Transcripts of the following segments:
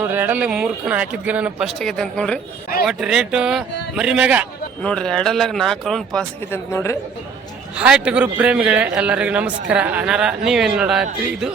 ನೋಡ್ರಿ ಎಡಲ್ಲಿ ಮೂರು ಕಣ ಹಾಕಿದ್ಗನ ಫಸ್ಟ್ ಆಗೈತೆ ಅಂತ ನೋಡ್ರಿ. ಒಟ್ಟು ರೇಟು ಮರಿ ಮ್ಯಾಗ. ನೋಡ್ರಿ ಎಡಲ್ ನಾಲ್ಕು ರೌಂಡ್ ಪಾಸ್ ಆಗೈತೆ ಅಂತ ನೋಡ್ರಿ. ಹಾಯ್ ಟಗರು ಪ್ರೇಮಿಗಳೇ, ಎಲ್ಲರಿಗೂ ನಮಸ್ಕಾರ. ಅನಾರ, ನೀವೇನು ನೋಡತ್ತೀರಿ ಇದು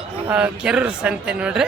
ಕೆರೂರು ಸಂತೆ ನೋಡ್ರಿ.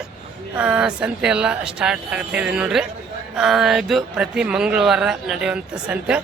ಸಂತೆ ಎಲ್ಲ ಸ್ಟಾರ್ಟ್ ಆಗ್ತಾ ಇದೆ ನೋಡ್ರಿ. ಇದು ಪ್ರತಿ ಮಂಗಳವಾರ ನಡೆಯುವಂಥ ಸಂತೆ.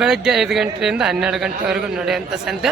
ಬೆಳಗ್ಗೆ ಐದು ಗಂಟೆಯಿಂದ ಹನ್ನೆರಡು ಗಂಟೆವರೆಗೂ ನಡೆಯುವಂಥ ಸಂತೆ.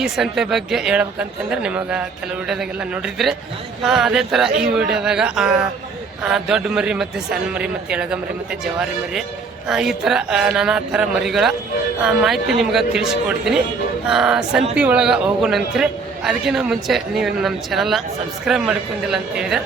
ಈ ಸಂತೆ ಬಗ್ಗೆ ಹೇಳ್ಬೇಕಂತಂದ್ರೆ ನಿಮಗೆ ಕೆಲವು ವಿಡಿಯೋದಾಗೆಲ್ಲ ನೋಡಿದ್ರಿ. ಅದೇ ಥರ ಈ ವಿಡಿಯೋದಾಗ ದೊಡ್ಡ ಮರಿ ಮತ್ತು ಸಣ್ಣ ಮರಿ ಮತ್ತು ಎಳಗ ಮರಿ ಮತ್ತು ಜವಾರಿ ಮರಿ ಈ ಥರ ನಾನಾ ಥರ ಮರಿಗಳ ಮಾಹಿತಿ ನಿಮ್ಗೆ ತಿಳಿಸ್ಕೊಡ್ತೀನಿ. ಸಂತಿ ಒಳಗೆ ಹೋಗೋ ನಂತರ ಅದಕ್ಕಿಂತ ಮುಂಚೆ ನೀವು ನಮ್ಮ ಚಾನಲ್ನ ಸಬ್ಸ್ಕ್ರೈಬ್ ಮಾಡ್ಕೊಂಡಿಲ್ಲ ಅಂತ ಹೇಳಿದ್ರೆ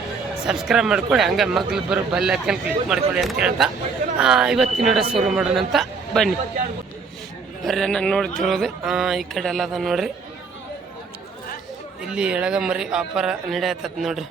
ಸಬ್ಸ್ಕ್ರೈಬ್ ಮಾಡ್ಕೊಳ್ಳಿ, ಹಂಗೆ ಮಗ್ಳು ಬರೋ ಬೆಲ್ಲೈಕನ್ ಕ್ಲಿಕ್ ಮಾಡ್ಕೊಳ್ಳಿ ಅಂತ ಹೇಳ್ತಾ ಇವತ್ತಿನ ಶುರು ಮಾಡೋಣ ಅಂತ ಬನ್ನಿ. ಬರ್ರಿ, ನಾನು ನೋಡ್ತಿರೋದು ಈ ಕಡೆ ಎಲ್ಲ ಅದ ನೋಡ್ರಿ. ಇಲ್ಲಿ ಎಳಗ ಮರಿ ವ್ಯಾಪಾರ ನಡೆಯತ್ತ ನೋಡ್ರಿ.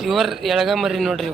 ಪ್ಯೂರ್ ಎಳಗ ಮರಿ ನೋಡ್ರಿ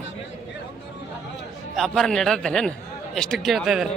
ವ್ಯಾಪಾರ ನಡೆದತ್ತೇನೇನು ಎಷ್ಟು ಕೇಳ್ತಾ ಇದಾರೆ?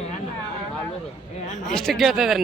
ಎಷ್ಟು ಕೇಳ್ತಾ ಇದಾರೆ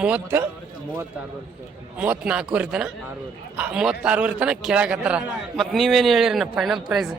ಮೂವತ್ತು? ಮೂವತ್ತ್ನಾಲ್ಕೂವರೆ ತನ? ಮೂವತ್ತಾರೂವರೆ ತನಕ ಕೇಳಾಕತ್ತಾರ. ಮತ್ತು ನೀವೇನು ಹೇಳಿರಿ ಫೈನಲ್ ಪ್ರೈಸ್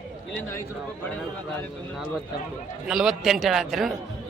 ನಲ್ವತ್ತೆಂಟು. ಹೇಳತ್ತೀರಿ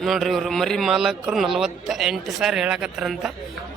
ನೋಡ್ರಿ ಇವರು ಮರಿ ಮಾಲಕರು ನಲ್ವತ್ತ ಎಂಟು ಸಾವಿರ ಹೇಳಕತ್ತಾರಂತ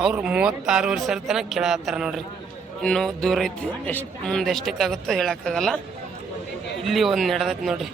ಅವ್ರು ಮೂವತ್ತಾರೂವರೆ ಸಾವಿರ ತನ ಕೇಳತ್ತಾರ ನೋಡ್ರಿ. ಇನ್ನು ದೂರ ಐತಿ. ಎಷ್ಟು ಮುಂದೆ ಎಷ್ಟಕ್ಕಾಗುತ್ತೋ ಹೇಳಕ್ಕಾಗಲ್ಲ. ಇಲ್ಲಿ ಒಂದು ನಡೆದೈತಿ ನೋಡ್ರಿ.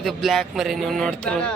ಇದು ಬ್ಲ್ಯಾಕ್ ಮರಿ ನೀವು ನೋಡ್ತಿರೋದು.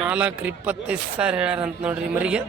ನಾಲ್ಕು ಇಪ್ಪತ್ತೈದು ಸಾವಿರ ಹೇಳಾರಂತ ನೋಡ್ರಿ ಮರಿಗೆ.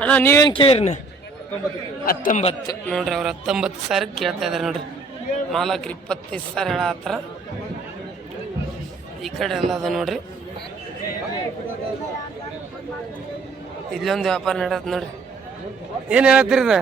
ಅಣ್ಣ, ನೀವೇನು ಕೇಳಿರಿ ಹತ್ತೊಂಬತ್ತು. ನೋಡ್ರಿ ಅವ್ರು ಹತ್ತೊಂಬತ್ತು ಸಾವಿರ ಕೇಳ್ತಾ ಇದಾರೆ ನೋಡ್ರಿ. ನಾಲ್ಕು ಇಪ್ಪತ್ತೈದು ಸಾವಿರ ಹೇಳತ್ತಾರ ಈ ಕಡೆ ಎಲ್ಲ ಅದ ನೋಡ್ರಿ. ಇಲ್ಲೊಂದು ವ್ಯಾಪಾರ ನಡೆಯತ್ತೆ ನೋಡ್ರಿ. ಏನು ಹೇಳತ್ತೀರಿ ಇದು?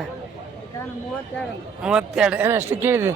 ಮೂವತ್ತೆರಡು. ಏನು ಅಷ್ಟು ಕೇಳಿದ್ರಿ?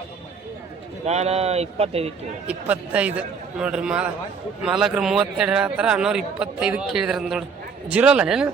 ನಾನು ಇಪ್ಪತ್ತೈದಕ್ಕೆ ಇಪ್ಪತ್ತೈದು. ನೋಡ್ರಿ ಮಾಲ ಮಾಲಕರು ಮೂವತ್ತೆರಡು ಹೇಳ್ತಾರೆ ಅನ್ನೋರು ಇಪ್ಪತ್ತೈದು ಕೇಳಿದ್ರ ನೋಡ್ರಿ. ಜೀರೋ ಅಲ್ಲ ಏನು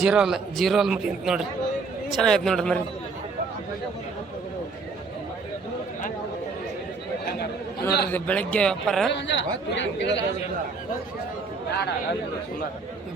ಜೀರೋ ಅಲ್ಲ ಜೀರೋ ಅಲ್ಲ ಮರಿ ಅಂತ ನೋಡ್ರಿ. ಚೆನ್ನಾಗೈತೆ ನೋಡ್ರಿ ಮರಿ ನೋಡ್ರಿ ಬೆಳಗ್ಗೆ ವ್ಯಾಪಾರ.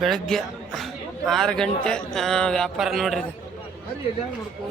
ಬೆಳಗ್ಗೆ ಆರು ಗಂಟೆ ವ್ಯಾಪಾರ ನೋಡ್ರಿ ಇದು.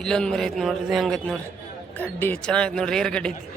ಇಲ್ಲೊಂದು ಮರಿ ಐತೆ ನೋಡ್ರಿ ಇದು ಹೆಂಗೈತಿ ನೋಡ್ರಿ. ಗಡ್ಡಿ ಚೆನ್ನಾಗೈತೆ ನೋಡ್ರಿ ಏರ್ ಗಡ್ಡಿ ಐತಿ.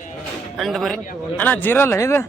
ಅಂಡ್ ಮರಿ. ಅಣ್ಣ ಜೀರೋ ಅಲ್ಲ ಇದು?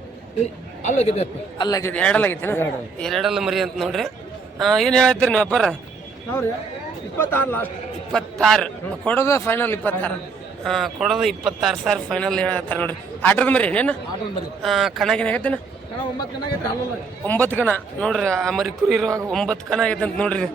ಅಲ್ಲಾಗಿದೆ ಅಲ್ಲಾಗೈತಿ ಎರಡಲ್ಲಾಗೈತಿ ಎರಡಲ್ಲ ಮರಿ ಅಂತ ನೋಡ್ರಿ. ಏನು ಹೇಳ್ತೀರಿ ನೀವು ವ್ಯಾಪಾರ? ಇಪ್ಪತ್ತಾರು. ಕೊಡೋದು ಫೈನಲ್ ಇಪ್ಪತ್ತಾರು. ಹಾಂ ಕೊಡೋದು ಇಪ್ಪತ್ತಾರು ಸಾವಿರ ಫೈನಲ್ ಹೇಳತ್ತಾರ ನೋಡ್ರಿ. ಆಟದ ಮರಿ ಏನೇನು? ಕಣ್ಣಾಗಿನ ಕಣ ಒಂಬತ್ತು ಕಣ ನೋಡ್ರಿ ಆ ಮರಿ ಕುರಿ ಇರುವಾಗ ಒಂಬತ್ತು ಕಣ ಆಗೈತೆ ಅಂತ ನೋಡ್ರಿ.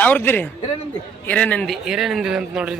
ಯಾವ್ರದ್ದಿರಿ? ಹಿರೇನಂದಿ. ಹಿರೇನಂದಿ ಅಂತ ನೋಡ್ರಿ.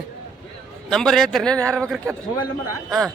ನಂಬರ್ ಹೇಳ್ತೀರಿ ನಾನು ಯಾರು ಬೇಕ್ರಿ ಕೇತ ಮೊಬೈಲ್ ನಂಬರ್ ಹಾಂ.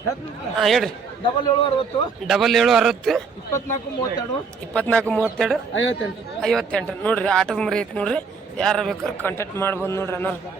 ಹಾಂ ಹೇಳ್ರಿ. ಡಬಲ್ ಏಳು ಅರವತ್ತು. ಡಬಲ್ ಏಳು ಅರವತ್ತು. ಇಪ್ಪತ್ನಾಲ್ಕು ಮೂವತ್ತೆರಡು. ಇಪ್ಪತ್ನಾಲ್ಕು ಮೂವತ್ತೆರಡು. ಐವತ್ತೆಂಟು. ಐವತ್ತೆಂಟು. ನೋಡ್ರಿ ಆಟದ ಮರಿ ಐತಿ ನೋಡ್ರಿ. ಯಾರು ಬೇಕಾದ್ರೆ ಕಾಂಟ್ಯಾಕ್ಟ್ ಮಾಡ್ಬೋದು ನೋಡ್ರಿ ಅನ್ನೋರು.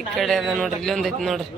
ಈ ಕಡೆ ಅದ ನೋಡ್ರಿ ಇಲ್ಲೊಂದು ಐತೆ ನೋಡ್ರಿ.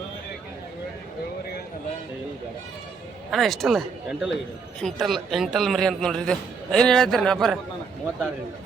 ಅಣ್ಣ ಎಷ್ಟಲ್ಲ? ಎಂಟಲ್ಲಾಗಿದೆ ಎಂಟಲ್ ಎಂಟಲ್ ಮರಿ ಅಂತ ನೋಡ್ರಿ ಇದು. ಏನು ಹೇಳ್ತೀರಿ ವ್ಯಾಪಾರ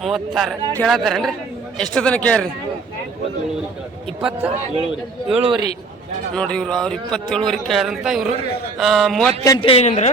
ಮೂವತ್ತಾರು. ಕೇಳತ್ತಾರೇನ್ರಿ? ಎಷ್ಟು ತನಕ ಕೇಳ್ರಿ? ಇಪ್ಪತ್ತ? ಏಳುವರೆ. ನೋಡ್ರಿ ಇವರು, ಅವ್ರು ಇಪ್ಪತ್ತೇಳುವರೆ ಕೇಳ್ಯಾರಂತ ಇವರು ಮೂವತ್ತೆಂಟು ಏನಂದ್ರೆ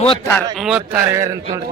ಮೂವತ್ತಾರು ಮೂವತ್ತಾರು ಹೇಳ್ಯಾರಂತ ನೋಡ್ರಿ.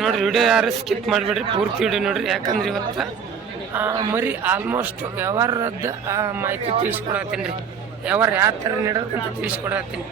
ನೋಡ್ರಿ ವಿಡಿಯೋ ಯಾರು ಸ್ಕಿಪ್ ಮಾಡಿಬಿಡ್ರಿ, ಪೂರ್ತಿ ವಿಡಿಯೋ ನೋಡ್ರಿ, ಯಾಕಂದ್ರೆ ಇವತ್ತು ಮರಿ ಆಲ್ಮೋಸ್ಟ್ ವ್ಯವಹಾರದ ಮಾಹಿತಿ ತಿಳಿಸ್ಕೊಡತ್ತೀನಿ ರೀ. ವ್ಯವಹಾರ ಯಾವ ಥರ ನಡೆದಂತ ತಿಳಿಸ್ಕೊಡತ್ತೀನಿ.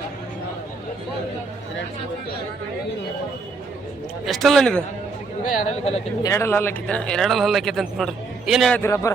ಎಷ್ಟಲ್ಲ ಇದು ಎರಡಲ್ಲಿ ಹಲ್ಲಕ್ಕಿದ್ದ ಎರಡಲ್ಲಿ ಹಲ್ಲಕ್ಕಿದ್ದ ಅಂತ ನೋಡ್ರಿ. ಏನು ಹೇಳ್ತೀರಿ ಅಬ್ಬರ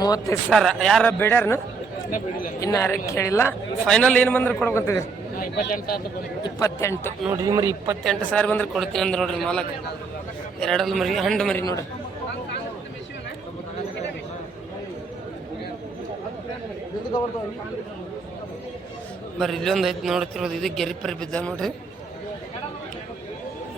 ಮೂವತ್ತೈದು ಸಾವಿರ. ಯಾರ ಬೇಡ್ಯಾರನು? ಇನ್ನು ಯಾರು ಕೇಳಿಲ್ಲ. ಫೈನಲ್ ಏನು ಬಂದ್ರೆ ಕೊಡ್ಕೊತೀವಿ ಇಪ್ಪತ್ತೆಂಟು. ನೋಡ್ರಿ ಮರಿ ಇಪ್ಪತ್ತೆಂಟು ಸಾವಿರ ಬಂದ್ರೆ ಕೊಡ್ತೀನಿ ಅಂದ್ರೆ ನೋಡ್ರಿ ಮಾಲಕ್. ಎರಡಲ್ಲಿ ಮರಿ, ಹಂಡು ಮರಿ ನೋಡ್ರಿ. ಬರ್ರಿ, ಇಲ್ಲೊಂದು ಐತೆ ನೋಡ್ತಿರೋದು, ಇದು ಗೆರಿ ಪರಿ ಬಿದ್ದ ನೋಡ್ರಿ.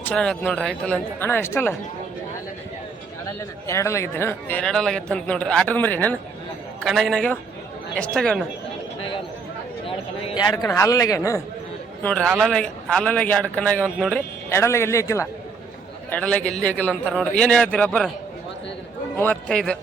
ಚೆನ್ನಾಗೈತೆ ನೋಡ್ರಿ ಐಟಲ್ ಅಂತ. ಅಣ್ಣ, ಎಷ್ಟಲ್ಲ? ಎರಡಲ್ಲಾಗಿತ್ತು ಆಗೈತೆ ಅಂತ ನೋಡ್ರಿ. ಆಟದ ಮರಿ ನಾನು ಕಣ್ಣಾಗಿನಾಗ್ಯಾವ ಎಷ್ಟಾಗ್ಯವ ಎರಡು ಕಣ ಹಾಲಲ್ಲಾಗ್ಯಾವನು ನೋಡ್ರಿ, ಹಾಲಲ್ಲಾಗ ಹಾಲಲ್ಲಾಗ ಎರಡು ಕಣ್ಣಾಗ್ಯಾವ ಅಂತ ನೋಡ್ರಿ. ಎಡಲಾಗ ಎಲ್ಲಿ ಹಾಕಿಲ್ಲ? ಎಡಲಾಗ ಎಲ್ಲಿ ಹಾಕಿಲ್ಲ ಅಂತಾರೆ ನೋಡ್ರಿ. ಏನು ಹೇಳ್ತೀರಿ ಅಬ್ಬರ ಮೂವತ್ತೈದು.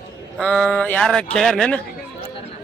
ಯಾರ ಕೇಳ್ಯಾರ ನೇನು?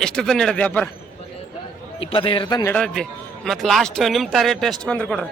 ಎಷ್ಟು ತನ ನಡೆದಿ ಅಬ್ಬರ ಇಪ್ಪತ್ತೈದರ ತನ ನಡೆದೈತಿ. ಮತ್ತು ಲಾಸ್ಟ್ ನಿಮ್ಮ ಟಾರ್ಗೆಟ್ ಎಷ್ಟು ಬಂದ್ರೆ ಕೊಡ್ರಿ?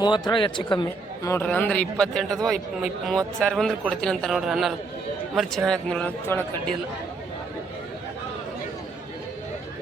ಮೂವತ್ತರೊಳಗೆ ಹೆಚ್ಚು ಕಮ್ಮಿ. ನೋಡ್ರಿ ಅಂದ್ರೆ ಇಪ್ಪತ್ತೆಂಟು ಅಥವಾ ಇಪ್ ಮೂವತ್ತು ಸಾವಿರ ಬಂದ್ರೆ ಕೊಡ್ತೀನಿ ಅಂತ ನೋಡ್ರಿ ಅನ್ನಾರು ಮರಿ ಚೆನ್ನಾಗೈತೆ ನೋಡ್ರಿ ತೊಳೆ ಕಡ್ಡಿ ಇಲ್ಲ.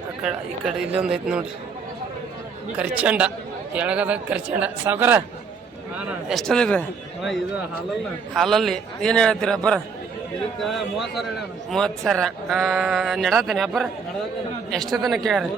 ಆ ಕಡೆ ಈ ಕಡೆ ಇಲ್ಲೊಂದು ಐತೆ ನೋಡ್ರಿ. ಕರ್ಚಂಡ. ಎಳಗದಾಗ ಕರ್ಚಂಡ. ಸಾವುಕಾರ ಎಷ್ಟದ ಹಾಲಲ್ಲ. ಏನು ಹೇಳ್ತೀರ ಅಬ್ಬರ ಮೂವತ್ತು ಸಾವಿರ ವ್ಯಾಪಾರ? ನಡಾತೇನೆ. ಅಬ್ಬರ ಎಷ್ಟು ತನಕ ಕೇಳ್ರಿ?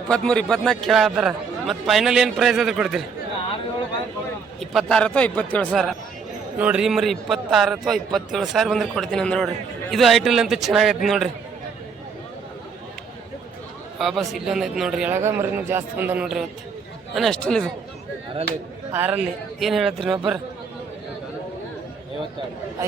ಇಪ್ಪತ್ತ್ಮೂರು ಇಪ್ಪತ್ನಾಲ್ಕು ಕೇಳತ್ತಾರ ಮತ್ತು ಫೈನಲ್ ಏನು ಪ್ರೈಸ್ ಅದ್ರ ಕೊಡ್ತೀರಿ? ಇಪ್ಪತ್ತಾರು ಅಥವಾ ಇಪ್ಪತ್ತೇಳು ಸಾವಿರ. ನೋಡ್ರಿ ಮರಿ ಇಪ್ಪತ್ತಾರು ಅಥವಾ ಇಪ್ಪತ್ತೇಳು ಸಾವಿರ ಬಂದ್ರೆ ಕೊಡ್ತೀನಿ ಅಂದ್ರೆ ನೋಡ್ರಿ. ಇದು ಐಟಲ್ ಅಂತೂ ಚೆನ್ನಾಗೈತಿ ನೋಡ್ರಿ. ವಾಪಸ್ ಇಲ್ಲೊಂದು ಐತೆ ನೋಡ್ರಿ. ಎಳಗ ಮರಿನೂ ಜಾಸ್ತಿ ಬಂದ ನೋಡ್ರಿ ಇವತ್ತು. ನಾನು ಅಷ್ಟಲ್ಲಿ ಇದು? ಆರಲ್ಲಿ. ಏನು ಹೇಳತ್ರಿ ಒಬ್ಬರು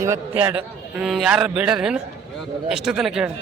ಐವತ್ತೆರಡು. ಹ್ಞೂ ಯಾರು ಬೇಡರ್ ಬೇಡರೇನು ಎಷ್ಟು ತನಕ ಕೇಳ್ರಿ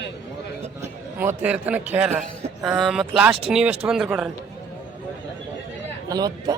ಮೂವತ್ತೈದು ತನಕ ಕೇಳ್ರ ಮತ್ತು ಲಾಸ್ಟ್ ನೀವು ಎಷ್ಟು ಬಂದ್ರಿ ಕೊಡ್ರಿ? ನಲ್ವತ್ತು?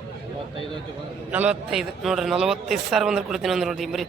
ನಲವತ್ತೈದು. ನೋಡ್ರಿ, ನಲವತ್ತೈದು ಸಾವಿರ ಬಂದ್ರೆ ಕೊಡ್ತೀನಿ ಅಂದ್ರೆ ನೋಡ್ರಿ ಬರೀ.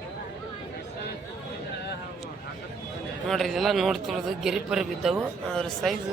ನೋಡ್ರಿ ಇದೆಲ್ಲ ನೋಡ್ತಿರೋದು ಗೆರಿ ಪರಿ ಬಿದ್ದವು. ಅದ್ರ ಸೈಜ್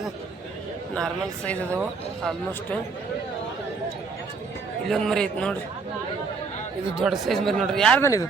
ನಾರ್ಮಲ್ ಸೈಜ್ ಅದಾವು. ಆಲ್ಮೋಸ್ಟ್ ಇಲ್ಲೊಂದು ಮರಿ ಐತೆ ನೋಡ್ರಿ. ಇದು ದೊಡ್ಡ ಸೈಜ್ ಮರಿ ನೋಡ್ರಿ. ಯಾರ್ದನ ಇದು?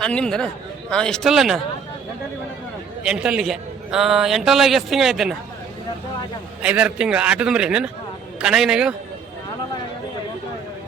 ಹಾಂ ನಿಮ್ದನ? ಹಾಂ ಎಷ್ಟಲ್ಲಣ್ಣ ಎಂಟಲ್ಲಿಗೆ. ಎಂಟಲ್ಲಾಗ ಎಷ್ಟು ತಿಂಗಳು ಐತೆಣ್ಣ ಐದಾರು ತಿಂಗಳು. ಆಟದ ಮರಿ ಏನೇನು? ಕಣಗಿನಾಗ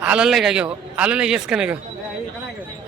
ಹಾಲಲ್ಲಾಗ ಆಗ್ಯಾವ. ಹಾಲಲ್ಲಾಗ ಎಷ್ಟು ಕಣಾಗ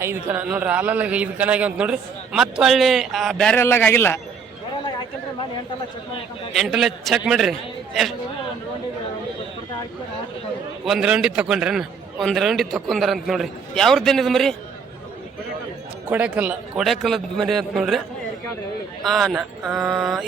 ಐದು ಕಣ. ನೋಡ್ರಿ, ಹಾಲಲ್ಲಾಗ ಐದು ಕಣ ಆಗ್ಯಾವ ಅಂತ ನೋಡ್ರಿ. ಮತ್ತು ಹಳ್ಳಿ ಬೇರೆ ಎಲ್ಲಾಗ ಆಗಿಲ್ಲ? ಎಂಟಲ್ಲ ಚೆಕ್ ಮಾಡ್ರಿ. ಒಂದು ರೌಂಡಿ ತಕೊಂಡ್ರೇನ? ಒಂದು ರೌಂಡಿ ತಕೊಂಡಾರ ಅಂತ ನೋಡ್ರಿ. ಯಾವ್ರದ್ದೇನು ಇದು ಮರಿ? ಕೊಡೆಕಲ್ಲ, ಕೊಡೆಕಲ್ಲದ ಮರಿ ಅಂತ ನೋಡ್ರಿ. ಹಾಂ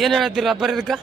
ಏನು ಹೇಳ್ತೀರಿ ಅಬ್ಬರ ಇದಕ್ಕೆ?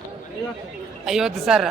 ಐವತ್ತು ಸಾವಿರ.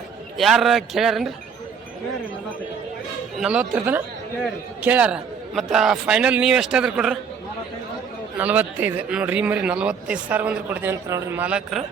ಯಾರ ಕೇಳ್ಯಾರೇನ್ರಿ? ರೀ ತನ ಕೇಳ್ಯಾರ. ಮತ್ತು ಫೈನಲ್ ನೀವು ಎಷ್ಟಾದ್ರೂ ಕೊಡ್ರಿ? ನಲವತ್ತೈದು. ನೋಡ್ರಿ, ಈ ಮರಿ ನಲವತ್ತೈದು ಸಾವಿರ ಬಂದ್ರೆ ಕೊಡ್ತೀನಿ ಅಂತ ನೋಡ್ರಿ ಮಾಲಕರು.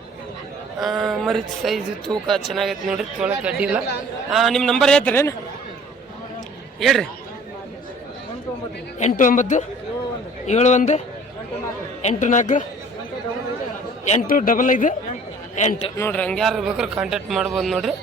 ಮರಿ ಸೈಜು ತೂಕ ಚೆನ್ನಾಗೈತೆ ನೋಡ್ರಿ ತೊಳಕ್ಕೆ ಇಲ್ಲ. ನಿಮ್ಮ ನಂಬರ್ ಹೇಳ್ತೀರೇನು? ಹೇಳ್ರಿ. ಎಂಟು ಒಂಬತ್ತು. ಏಳು ಒಂದು? ಎಂಟು ನಾಲ್ಕು? ಎಂಟು ಡಬಲ್ ಐದು? ಎಂಟು. ನೋಡ್ರಿ, ಹಂಗೆ ಯಾರು ಬೇಕಾದ್ರೆ ಕಾಂಟ್ಯಾಕ್ಟ್ ಮಾಡ್ಬೋದು ನೋಡ್ರಿ.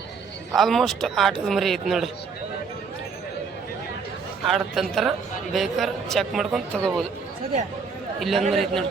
ಆಲ್ಮೋಸ್ಟ್ ಆಟದ ಮರಿ ಐತೆ ನೋಡ್ರಿ. ತಂತರ ಬೇಕಾದ್ರೆ ಚೆಕ್ ಮಾಡ್ಕೊಂಡು ತಗೋಬೋದು. ಇಲ್ಲೊಂದು ಮರಿ ಐತೆ ನೋಡಿ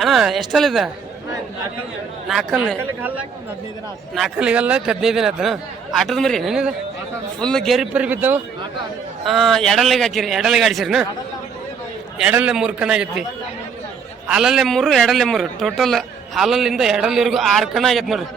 ಅಣ್ಣ ಎಷ್ಟಲ್ಲಿದೆ ನಾಲ್ಕಲ್ಲಿ? ನಾಲ್ಕಲ್ಲಿಗಲ್ಲ ಹದಿನೈದು ದಿನ ಆತನ? ಆಟದ ಮರಿ ಏನಿದ ಫುಲ್ ಗೇರಿ ಪರಿ ಬಿದ್ದವು? ಎಡಲಿಗೆ ಹಾಕಿರಿ ಎಡಲಿಗೆ ಆಡಿಸಿರಿನ? ಎಡಲ್ಲೇ ಮೂರು ಕಣ ಆಗೈತಿ. ಅಲ್ಲಲ್ಲೇ ಮೂರು ಎಡಲ್ಲೇ ಮೂರು. ಟೋಟಲ್ ಹಾಲಲ್ಲಿಂದ ಎಡಲ್ಲಿವರೆಗೂ ಆರು ಕಣ ಆಗೈತೆ ನೋಡ್ರಿ.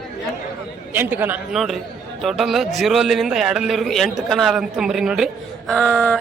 ಎಂಟು ಕಣ, ನೋಡ್ರಿ. ಟೋಟಲ್ ಜೀರೋ ಅಲ್ಲಿನಿಂದ ಎರಡಲ್ಲಿವರೆಗೂ ಎಂಟು ಕಣ ಆದಂತ ಮರಿ ನೋಡ್ರಿ.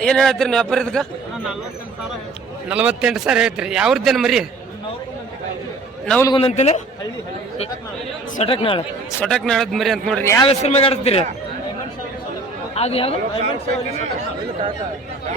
ಏನು ಹೇಳ್ತೀರಿ ನೀವು ವ್ಯಾಪಾರ ಇದಕ್ಕೆ? ನಲವತ್ತೆಂಟು ಸಾವಿರ ಹೇಳ್ತೀರಿ. ಯಾವ್ರದ್ದೇನು ಮರಿ? ನವಲ್ಗುಂದ್ ಅಂತಿಲ್ಲ ಸೊಟಕ್ನಾಳ. ಸೊಟಕ್ನಾಳದ ಮರಿ ಅಂತ ನೋಡ್ರಿ. ಯಾವ ಹೆಸರು ಮ್ಯಾಗ ಆಡ್ತೀರಿ ಅದು ಯಾವ್ದು?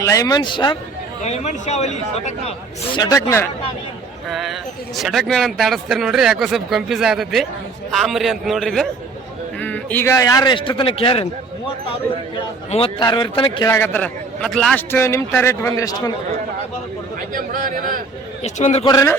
ಲೈಮನ್ ಶಾಪ್ ಶಟಕ್ನಾಳ ಶಟಕ್ನಾಳ ಅಂತ ಆಡಿಸ್ತಾರೆ ನೋಡ್ರಿ. ಯಾಕೋ ಸ್ವಲ್ಪ ಕನ್ಫ್ಯೂಸ್ ಆಗತೈತಿ. ಆ ಮರಿ ಅಂತ ನೋಡ್ರಿ ಇದು. ಈಗ ಯಾರು ಎಷ್ಟು ತನಕ ಕೇಳ್ರಿ? ಮೂವತ್ತಾರುವರೆ ತನಕ ಕೇಳಾಕತ್ತಾರ. ಮತ್ತು ಲಾಸ್ಟ್ ನಿಮ್ಮ ಟಾರ್ಗೆಟ್ ಬಂದ್ರೆ ಎಷ್ಟು ಬಂದ್ರೆ ಎಷ್ಟು ಬಂದ್ರೆ ಕೊಡ್ರಿನ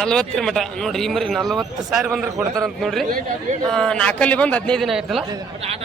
ನಲ್ವತ್ತರ ಮಟ ನೋಡ್ರಿ ಈ ಮರಿ ನಲ್ವತ್ತು ಸಾವಿರ ಬಂದ್ರೆ ಕೊಡ್ತಾರಂತ ನೋಡ್ರಿ. ನಾಲ್ಕಲ್ಲಿ ಬಂದು ಹದಿನೈದು ದಿನ ಆಯ್ತಲ್ಲ?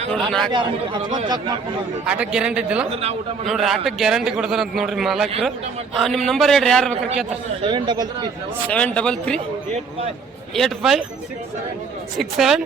ನೋಡ್ರಿ ನಾಲ್ಕು ಆಟಕ್ಕೆ ಗ್ಯಾರಂಟಿ ಐತಲ್ಲ? ನೋಡ್ರಿ ಆಟಕ್ಕೆ ಗ್ಯಾರಂಟಿ ಕೊಡ್ತಾರಂತ ನೋಡ್ರಿ ಮಾಲಕರು. ನಿಮ್ಮ ನಂಬರ್ ಹೇಳ್ರಿ ಯಾರು ಬೇಕಾದ್ರೆ ಕೇಳ್ತಾರೆ. Seven double three eight five six seven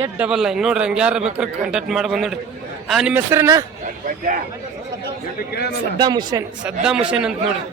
eight double nine. ನೋಡ್ರಿ ಹಂಗೆ ಯಾರು ಬೇಕಾದ್ರೆ ಕಾಂಟ್ಯಾಕ್ಟ್ ಮಾಡಿ ಬಂದ್ರಿ ಆ, ನಿಮ್ಮ ಹೆಸ್ರನ್ನ ಸದ್ದಾಮ್ ಹುಸೇನ್ ಸದ್ದಾಮ್ ಹುಸೇನ್ ಅಂತ ನೋಡ್ರಿ.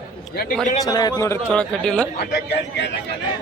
ಮರಿ ಚೆನ್ನಾಗೈತೆ ನೋಡ್ರಿ ತೋಳ ಕಡ್ಡಿಲ್ಲ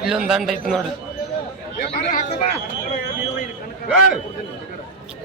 ಇಲ್ಲೊಂದು ದಂಡ ಐತೆ ನೋಡ್ರಿ.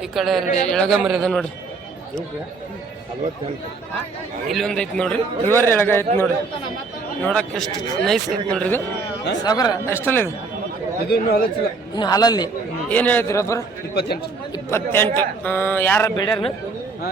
ಈ ಕಡೆ ಎರಡು ಎಳಗ ಮರಿ ಅದ ನೋಡ್ರಿ. ಇಲ್ಲೊಂದು ಐತಿ ನೋಡ್ರಿ. ರಿವರ್ ಎಳಗ ಐತಿ ನೋಡ್ರಿ. ನೋಡಕ್ ಎಷ್ಟು ನೈಸ್ ಐತಿ ನೋಡ್ರಿ ಇದು. ಸಾಗರ ಅಷ್ಟಲ್ಲ ಇದು? ಇದು ಇನ್ನೂ ಹಲಚಿಲ್ಲ ಇನ್ನು ಹಾಲಲ್ಲಿ. ಏನು ಹೇಳ್ತೀರ ಒಬ್ಬರು ಇಪ್ಪತ್ತೆಂಟು. ಇಪ್ಪತ್ತೆಂಟು. ಯಾರ ಬೇಡ್ಯಾರನ? ಹಾಂ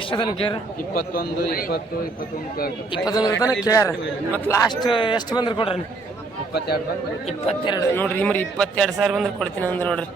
ಎಷ್ಟು ತನಕ ಇಪ್ಪತ್ತೊಂದು ಇಪ್ಪತ್ತು ತನಕ ಕೇಳ್ಯಾರ. ಮತ್ತು ಲಾಸ್ಟ್ ಎಷ್ಟು ಬಂದ್ರೆ ಕೊಡ್ರಿ? ಇಪ್ಪತ್ತೆರಡು. ನೋಡ್ರಿ ಈ ಮರಿ ಇಪ್ಪತ್ತೆರಡು ಸಾವಿರ ಬಂದ್ರೆ ಕೊಡ್ತೀನಿ ಅಂದ್ರೆ ನೋಡ್ರಿ.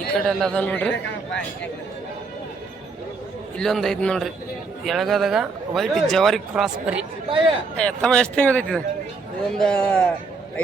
ಈ ಕಡೆ ಎಲ್ಲ ಅದ ನೋಡ್ರಿ. ಇಲ್ಲೊಂದು ಐತಿ ನೋಡ್ರಿ. ಎಳಗದಾಗ ವೈಟ್ ಜವಾರಿ ಕ್ರಾಸ್ ಬರಿ. ತಮ್ಮ ಎಷ್ಟು ತಿಂಗಳೈತಿ ಇದು? ಒಂದು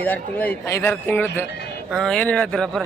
ಐದಾರು ತಿಂಗಳು ಐತಿ. ಐದಾರು ತಿಂಗಳದ್ದು ಏನು ಹೇಳತ್ತೀರಪ್ಪ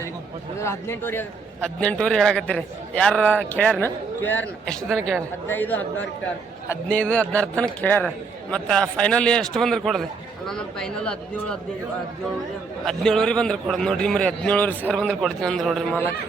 ಹದಿನೆಂಟುವರೆ ಹದಿನೆಂಟುವರೆ ಹೇಳಕತ್ತೀರಿ. ಯಾರ ಕೇಳ್ಯಾರನ? ಎಷ್ಟು ಜನ ಕೇಳ್ಯಾರ? ಹದಿನೈದು ಹದಿನಾರು ಕೇರ್ ಹದಿನೈದು, ಹದಿನಾರು ತನಕ ಕೇಳ್ಯಾರ. ಮತ್ತು ಫೈನಲ್ ಎಷ್ಟು ಬಂದ್ರೆ ಕೊಡೋದು ಫೈನಲ್ ಹದಿನೇಳು ಹದಿನೇಳುವರೆ ಬಂದ್ರೆ ಕೊಡೋದು ನೋಡ್ರಿ ಮರಿ ಹದಿನೇಳುವರೆ ಸಾವಿರ ಬಂದ್ರೆ ಕೊಡ್ತೀನಿ ಅಂದ್ರೆ ನೋಡ್ರಿ ಮಾಲಕ್.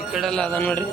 ಈ ಕಡೆ ಅದ ನೋಡ್ರಿ.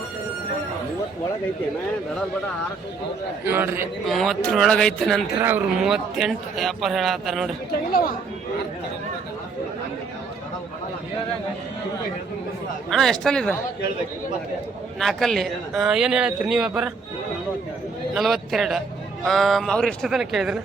ನೋಡ್ರಿ ಮೂವತ್ತರೊಳಗೆ ಐತೆ ನಂತರ ಅವ್ರು ಮೂವತ್ತೆಂಟು ವ್ಯಾಪಾರ ಹೇಳತ್ತಾರ ನೋಡ್ರಿ. ಅಣ್ಣ, ಎಷ್ಟಲ್ಲಿದೆ? ನಾಲ್ಕಲ್ಲಿ. ಏನು ಹೇಳತ್ತೀರಿ ನೀವು ವ್ಯಾಪಾರ? ನಲವತ್ತೆರಡು. ಅವ್ರು ಎಷ್ಟು ತನಕ ಕೇಳಿದ್ರಿ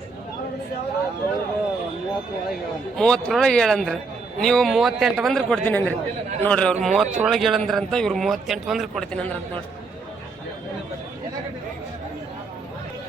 ಮೂವತ್ತರೊಳಗೆ ಹೇಳಂದ್ರೆ. ನೀವು ಮೂವತ್ತೆಂಟು ಬಂದ್ರೆ ಕೊಡ್ತೀನಿ ಅಂದ್ರಿ. ನೋಡ್ರಿ, ಅವ್ರು ಮೂವತ್ತರೊಳಗೆ ಹೇಳಂದ್ರೆ ಅಂತ ಇವ್ರು ಮೂವತ್ತೆಂಟು ಬಂದ್ರೆ ಕೊಡ್ತೀನಿ ಅಂದ್ರೆ ಅಂತ ನೋಡ್ರಿ.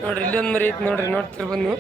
ನೋಡ್ರಿ, ಇಲ್ಲೊಂದು ಮರಿ ಐತಿ ನೋಡ್ರಿ ನೋಡ್ತಿರ್ಬೋದು ನೀವು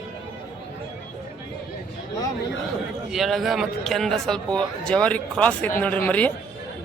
ಎಳಗ ಮತ್ತು ಕೆಂದ ಸ್ವಲ್ಪ ಜವಾರಿ ಕ್ರಾಸ್ ಐತಿ ನೋಡ್ರಿ ಮರಿ.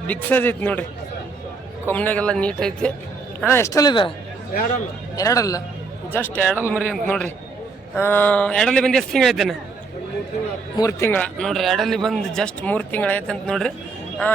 ಬಿಗ್ ಸೈಜ್ ಐತಿ ನೋಡ್ರಿ. ಕೊಮ್ಮನೆಗೆಲ್ಲ ನೀಟ್ ಐತಿ. ಅಣ್ಣ ಎಷ್ಟಲ್ಲಿದೆ ಎರಡಲ್ಲ. ಜಸ್ಟ್ ಎರಡಲ್ಲ ಮರಿ ಅಂತ ನೋಡ್ರಿ. ಎರಡಲ್ಲಿ ಬಂದು ಎಷ್ಟು ತಿಂಗಳು ಐತೆ ಮೂರು ತಿಂಗಳ. ನೋಡ್ರಿ ಎರಡಲ್ಲಿ ಬಂದು ಜಸ್ಟ್ ಮೂರು ತಿಂಗಳ ಐತೆ ಅಂತ ನೋಡ್ರಿ.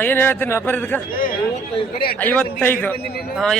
ಏನು ಹೇಳ್ತೀನಿ ವ್ಯಾಪಾರ ಇದಕ್ಕೆ? ಐವತ್ತೈದು.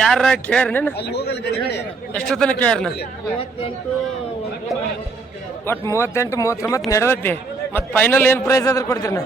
ಯಾರ ಕೇಳ್ರಿ ನೀನು? ಎಷ್ಟೊತ್ತನ ಕೇಳ್ರಿ ಕೇಳ್ರಿ ಒಟ್ಟು ಮೂವತ್ತೆಂಟು ಮೂವತ್ತೊಂಬತ್ತು ನಡೆದೈತಿ. ಮತ್ತು ಫೈನಲ್ ಏನು ಪ್ರೈಸ್ ಆದ್ರೆ ಕೊಡ್ತೀರಿ ನಾ?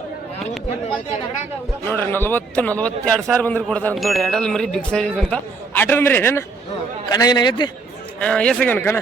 ನೋಡ್ರಿ, ನಲ್ವತ್ತು, ನಲ್ವತ್ತೆರಡು ಸಾವಿರ ಬಂದ್ರೆ ಕೊಡ್ತಾರೆ ಅಂತ ನೋಡ್ರಿ. ಎರಡಲ್ಲಿ ಮರಿ ಬಿಗ್ ಸೈಜ್ ಅಂತ. ಆಟದ ಮರಿ ಏನ ಕಣ ಏನಾಗೈತಿ? ಎಸ್ಗೇನು ಕಣ?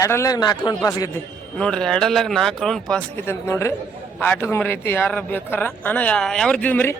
ಎರಡಲ್ಲಾಗ ನಾಲ್ಕು ರೌಂಡ್ ಪಾಸ್ ಆಗೈತಿ. ನೋಡ್ರಿ ಎರಡಲ್ಲಾಗ ನಾಲ್ಕು ರೌಂಡ್ ಪಾಸ್ ಆಗೈತಿ ಅಂತ ನೋಡ್ರಿ. ಆಟದ ಮರಿ ಐತಿ, ಯಾರ ಬೇಕಾರ? ಅಣ್ಣ ಯಾವ್ದು ಮರಿ?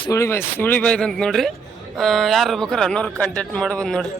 ಸುಳಿ ಬಾಯ್ ಸುಳಿ ನೋಡ್ರಿ. ಯಾರು ಬೇಕಾರೆ ಅನ್ನೋರು ಕಾಂಟ್ಯಾಕ್ಟ್ ಮಾಡ್ಬೋದು ನೋಡ್ರಿ.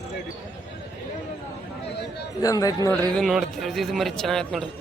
ಇದೊಂದು ಐತೆ ನೋಡ್ರಿ, ಇದು ನೋಡ್ತೀರಿ ಇದು ಮರಿ ಚೆನ್ನಾಗೈತೆ ನೋಡ್ರಿ.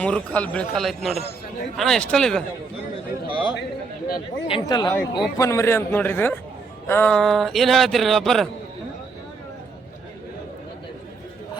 ಮೂರು ಕಾಲು ಬೆಳಕಾಲ್ ಐತೆ ನೋಡ್ರಿ. ಅಣ್ಣ, ಎಷ್ಟಲ್ಲ ಇದು? ಎಂಟಲ್ಲ? ಓಪನ್ ಮರಿ ಅಂತ ನೋಡ್ರಿ ಇದು. ಏನು ಹೇಳತ್ತೀರಿ ಒಬ್ಬರ?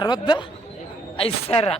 ಅರವತ್ತು? ಐದು ಸಾವಿರ.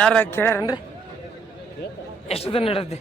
ಯಾರ ಕೇಳ್ಯಾರೇನ್ರಿ? ಎಷ್ಟು ದಿನ ನಡದ್ದೆ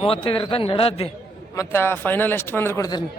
ಮೂವತ್ತೈದರ ತನಕ ನಡದ್ದೆ ಮತ್ತು ಫೈನಲ್ ಎಷ್ಟು ಬಂದ್ರೆ ಕೊಡ್ತೀರಿ ನೀವು?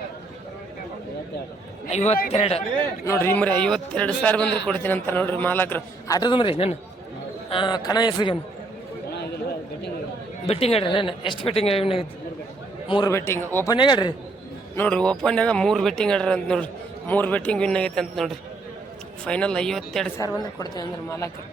ಐವತ್ತೆರಡು. ನೋಡ್ರಿ ಮರಿ ಐವತ್ತೆರಡು ಸಾವಿರ ಬಂದ್ರೆ ಕೊಡ್ತೀನಿ ಅಂತ ನೋಡ್ರಿ ಮಾಲಕ್ರು. ಆಟದ ಮರಿ ನಾನು ಕಣ ಎಸಗೇನು ಬೆಟ್ಟಿಂಗ್ ಆಡ್ರಿ ನಾನು ಎಷ್ಟು ಬೆಟ್ಟಿಂಗ್ ಆಗೈತಿ ಮೂರು ಬೆಟ್ಟಿಂಗ್ ಓಪನ್ ಆಡ್ರಿ? ನೋಡ್ರಿ ಓಪನ್ಯಾಗ ಮೂರು ಬೆಟ್ಟಿಂಗ್ ಆಡ್ರಿ ಅಂತ ನೋಡ್ರಿ. ಮೂರು ಬೆಟ್ಟಿಂಗ್ ವಿನ್ ಆಗೈತೆ ಅಂತ ನೋಡ್ರಿ. ಫೈನಲ್ ಐವತ್ತೆರಡು ಸಾವಿರ ಬಂದ್ರೆ ಕೊಡ್ತೀನಿ ಅಂದ್ರೆ ಮಾಲಕ್ರು.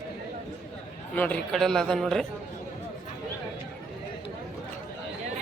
ನೋಡ್ರಿ, ಈ ಕಡೆ ಎಲ್ಲ ಅದ ನೋಡ್ರಿ.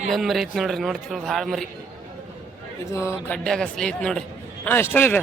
ಇಲ್ಲೊಂದು ಮರಿ ಐತೆ ನೋಡ್ರಿ, ನೋಡ್ತಿರೋದು ಹಾಳು ಮರಿ. ಇದು ಗಡ್ಡ್ಯಾಗ ಅಸಲಿ ಐತೆ ನೋಡ್ರಿ. ಅಣ್ಣ ಎಷ್ಟಲ್ಲಿದೆ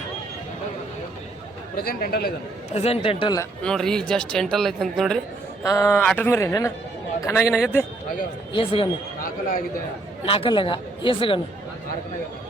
ಪ್ರೆಸೆಂಟ್ ಎಂಟಲ್ ಇದೆ. ಪ್ರೆಸೆಂಟ್ ಎಂಟಲ್ಲ. ನೋಡ್ರಿ ಈಗ ಜಸ್ಟ್ ಎಂಟಲ್ ಐತೆ ಅಂತ ನೋಡ್ರಿ. ಆಟದ ಮರಿ ಏನೇನ? ಕಣ್ಣಾಗಿನಾಗೈತಿ ಆಗೈತಿ? ನಾಲ್ಕಲ್ಲ ಆಗಿದೆ. ನಾಲ್ಕಲ್ಲಾಗ? ಏಸಗನ್ನ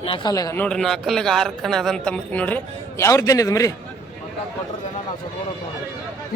ನಾಲ್ಕಲ್ಲಾಗ. ನೋಡ್ರಿ ನಾಲ್ಕಲ್ಲಾಗ ಆರು ಕಣ ಅದಂತ ಮರಿ ನೋಡ್ರಿ. ಯಾವ್ರದ್ದೇನು ಇದು ಮರಿ?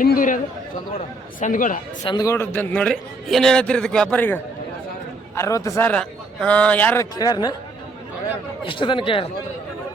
ನಿಮ್ದು ಸಂದಗೌಡ ಸಂದಗೌಡದ್ದು ಅಂತ ನೋಡ್ರಿ. ಏನು ಹೇಳತ್ತೀರಿ ಇದಕ್ಕೆ ಈಗ? ಅರವತ್ತು ಸಾವಿರ. ಯಾರ ಕೇಳ್ಯಾರನ? ಎಷ್ಟು ತನಕ ಕೇಳ್ಯಾರ?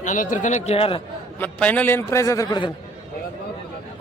ನಲ್ವತ್ತರ ತನಕ ಕೇಳ್ಯಾರ. ಮತ್ತು ಫೈನಲ್ ಏನು ಪ್ರೈಸ್ ಅದ್ರ ಕೊಡ್ತೀನಿ.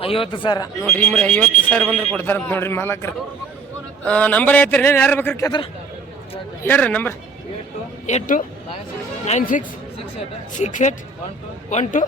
ಐವತ್ತು ಸಾವಿರ. ನೋಡ್ರಿ ಮರಿ ಐವತ್ತು ಸಾವಿರ ಬಂದ್ರೆ ಕೊಡ್ತಾರಂತ ನೋಡ್ರಿ ಮಾಲಕರು. ನಂಬರ್ ಹೇಳ್ತೀರಿ, ಏನು ಯಾರು ಬೇಕಾರೆ ಕೇಳ್ತಾರ? ಹೇಳ್ರಿ number eight two nine six six eight one two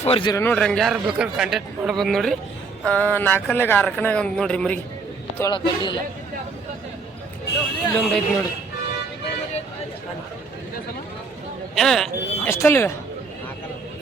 four zero ನೋಡ್ರಿ ಹಂಗೆ ಯಾರು ಬೇಕಾದ್ರೆ ಕಾಂಟ್ಯಾಕ್ಟ್ ಮಾಡ್ಬೋದು ನೋಡ್ರಿ. ಆರು ಕಣಾಗ ಒಂದು ನೋಡ್ರಿ ಮರಿಗೆ. ತೋಳ ಇಲ್ಲೊಂದು ಐತೆ ನೋಡ್ರಿ. ಹಾಂ ಎಷ್ಟಲ್ಲಿದೆ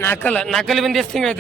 ನಾಲ್ಕಲ್ಲ, ನಾಲ್ಕಲ್ಲಿ ಬಂದು ಎಷ್ಟು ತಿಂಗಳು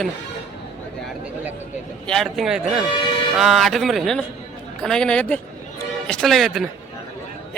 ಎರಡು ತಿಂಗಳು ಐತನ ಆಟದ ಮರಿ ಕಣಾಗಿನ ಆಗೈತಿ ಎಷ್ಟಲ್ಲ ಆಗೈತನ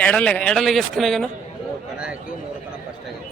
ಎರಡಲ್ಲ ಎರಡಲ್ಲಾಗ ಎಷ್ಟು ಕಣಗೇನು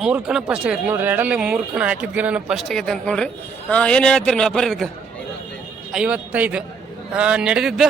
ಮೂರು ಕಣ ಫಸ್ಟ್ ಆಗೈತೆ ನೋಡ್ರಿ ಎರಡಲ್ಲಿ ಮೂರು ಕಣ ಹಾಕಿದ ಕಣ ಫಸ್ಟ್ ಆಗೈತೆ ಅಂತ ನೋಡ್ರಿ. ಏನು ಹೇಳ್ತೀರಿ ವ್ಯಾಪಾರ ಇದಕ್ಕೆ? ಐವತ್ತೈದು. ನಡೆದಿದ್ದ?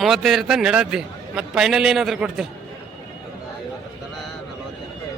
ಮೂವತ್ತೈದು ಇರ್ತಾನೆ ನಡೆದಿ ಮತ್ತು ಫೈನಲ್ ಏನಾದರೂ ಕೊಡ್ತೀರಿ ಐವತ್ತರ ತನ ನಲವತ್ತೆಂಟು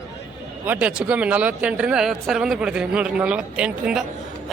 ಒಟ್ಟು ಹೆಚ್ಚು ಕಮ್ಮಿ ನಲವತ್ತೆಂಟರಿಂದ ಐವತ್ತು ಸಾವಿರ ಬಂದ್ರೆ ಕೊಡ್ತೀರಿ ನೋಡಿರಿ, ನಲವತ್ತೆಂಟರಿಂದ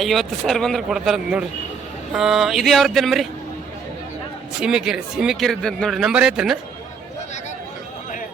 ಐವತ್ತು ಸಾವಿರ ಬಂದ್ರೆ ಕೊಡ್ತಾರೆ ನೋಡಿರಿ. ಇದು ಏನು ಮರಿ ಸೀಮಿಕೆರೆ ಸೀಮಿಕೆರೆ ಅಂತ ನೋಡಿರಿ. ನಂಬರ್ ಐತ್ರಿನ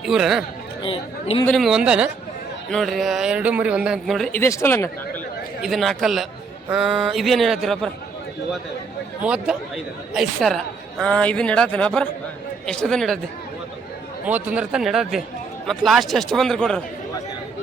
ಇವ್ರನ? ನಿಮ್ಮದು ನಿಮ್ದು ಒಂದನ? ನೋಡಿರಿ, ಎರಡು ಮರಿ ಒಂದ ಅಂತ ನೋಡಿರಿ. ಇದೆಷ್ಟಲ್ಲಣ್ಣ ಇದು ನಾಲ್ಕಲ್ಲ. ಇದೇನು ಹೇಳ್ತೀರಪ್ಪ ಮೂವತ್ತು? ಐದು ಸಾವಿರ. ಇದು ನೆಡತ್ತೆ ಅಪ್ಪರ ಎಷ್ಟದ ಇಡತ್ತೆ ಮೂವತ್ತೊಂದರ ತನಕ ಇಡತ್ತೆ ಮತ್ತು ಲಾಸ್ಟ್ ಎಷ್ಟು ಬಂದ್ರೆ ಕೊಡ್ರಿ?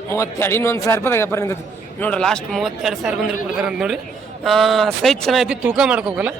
ಮೂವತ್ತೆರಡು ಇನ್ನೊಂದು ಸಾವಿರ ರೂಪಾಯಿ ವ್ಯಾಪಾರ ನಿಂತೈತಿ ನೋಡ್ರಿ ಲಾಸ್ಟ್ ಮೂವತ್ತೆರಡು ಸಾವಿರ ಬಂದ್ರೆ ಕೊಡ್ತಾರೆ ಅಂತ ನೋಡ್ರಿ. ಸೈಜ್ ಚೆನ್ನಾಗೈತಿ ತೂಕ ಮಾಡ್ಕೋಬೇಕಲ್ಲ?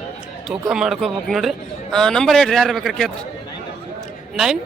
ತೂಕ ಮಾಡ್ಕೋಬೇಕು ನೋಡ್ರಿ. ನಂಬರ್ ಹೇಳ್ರಿ ಯಾರು ಬೇಕಾರೆ ಕೇಳ್ತಾರೆ? Nine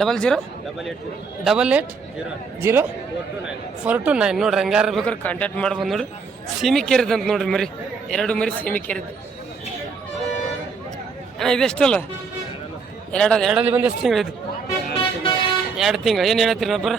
double zero double eight zero four two nine ನೋಡ್ರಿ ಹಂಗೆ ಯಾರು ಬೇಕಾದ್ರೆ ಕಾಂಟ್ಯಾಕ್ಟ್ ಮಾಡ್ಬೋದು ನೋಡ್ರಿ. ಸೀಮಿ ಕೇರಿದ್ದು ಅಂತ ನೋಡ್ರಿ ಮರಿ. ಎರಡು ಮರಿ ಸೀಮಿ ಕೇರಿದ್ದು ಅಣ್ಣ ಇದೆಷ್ಟಲ್ಲ? ಎರಡು ಎರಡಲ್ಲಿ ಬಂದು ಎಷ್ಟು ತಿಂಗಳಿದ್ದು ಎರಡು ತಿಂಗಳು. ಏನು ಹೇಳ್ತೀರಿ ನಪ್ಪರ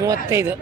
ಮೂವತ್ತೈದು.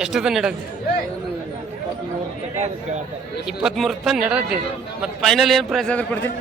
ಎಷ್ಟು ಎಷ್ಟದ ನೆಡತ್ತೆ ಇಪ್ಪತ್ಮೂರು ತನ ನೆಡತ್ತೆ ಮತ್ತು ಫೈನಲ್ ಏನು ಪ್ರೈಸ್ ಆದ್ರೆ ಕೊಡ್ತೀನಿ?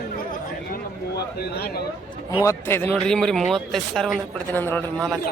ಮೂವತ್ತೈದು. ನೋಡ್ರಿ ಮರಿ ಮೂವತ್ತೈದು ಸಾವಿರ ಅಂದ್ರೆ ಕೊಡ್ತೀನಿ ಅಂದ್ರೆ ನೋಡ್ರಿ ಮಾಲಕ.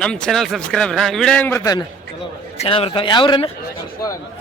ನಮ್ಮ ಚಾನಲ್ ಸಬ್ಸ್ಕ್ರೈಬರ್ ವಿಡಿಯೋ ಹೆಂಗೆ ಬರ್ತಾನೆ ಚೆನ್ನಾಗಿ ಬರ್ತಾವೆ. ಯಾವ್ರನ್ನ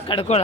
ಕಡ್ಕೊಳ.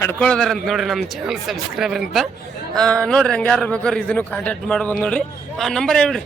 ಕಡ್ಕೊಳ್ಳೋದಾರ ಅಂತ ನೋಡ್ರಿ ನಮ್ಮ ಚಾನಲ್ ಸಬ್ಸ್ಕ್ರೈಬರ್ ಅಂತ. ಆ, ನೋಡ್ರಿ ಹಂಗೆ ಯಾರು ಬೇಕಾದ್ರೆ ಇದನ್ನು ಕಾಂಟ್ಯಾಕ್ಟ್ ಮಾಡ್ಬೋದು ನೋಡ್ರಿ. ನಂಬರ್ ಹೇಳ್ರಿ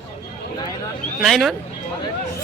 nine one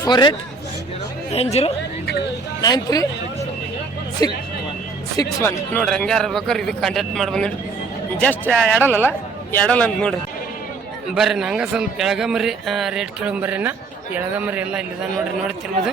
four eight nine zero nine three six six one. ನೋಡ್ರಿ ಹಂಗೆ ಯಾರು ಬೇಕಾದ್ರೆ ಇದು ಕಾಂಟ್ಯಾಕ್ಟ್ ಮಾಡ್ಬೋದು ನೋಡ್ರಿ ಜಸ್ಟ್ ಎಡಲಲ್ಲ ಎಡಲ್ ಅಂತ ನೋಡ್ರಿ. ಬರ್ರಿ ನಂಗೆ ಸ್ವಲ್ಪ ಎಳಗಮರಿ ರೇಟ್ ಕೇಳಂಬರ್ರಿ ನಾ. ಎಳಗಮರಿ ಎಲ್ಲ ಇಲ್ಲಿದ ನೋಡ್ರಿ, ನೋಡ್ತಿರ್ಬೋದು.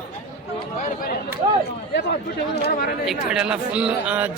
ಈ ಕಡೆ ಎಲ್ಲ ಫುಲ್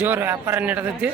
ಜೋರು ವ್ಯಾಪಾರ ನಡೆದೈತಿ.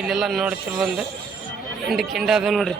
ಇಲ್ಲೆಲ್ಲ ನೋಡ್ತಿರ್ಬಂದು. ಹಿಂಡಿ ಕಿಂಡ ಅದ ನೋಡ್ರಿ.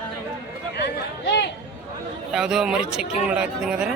ಯಾವುದೋ ಮರಿ ಚೆಕ್ಕಿಂಗ್ ಮಾಡಾಕ್ತಿದಂಗ ಅದರ.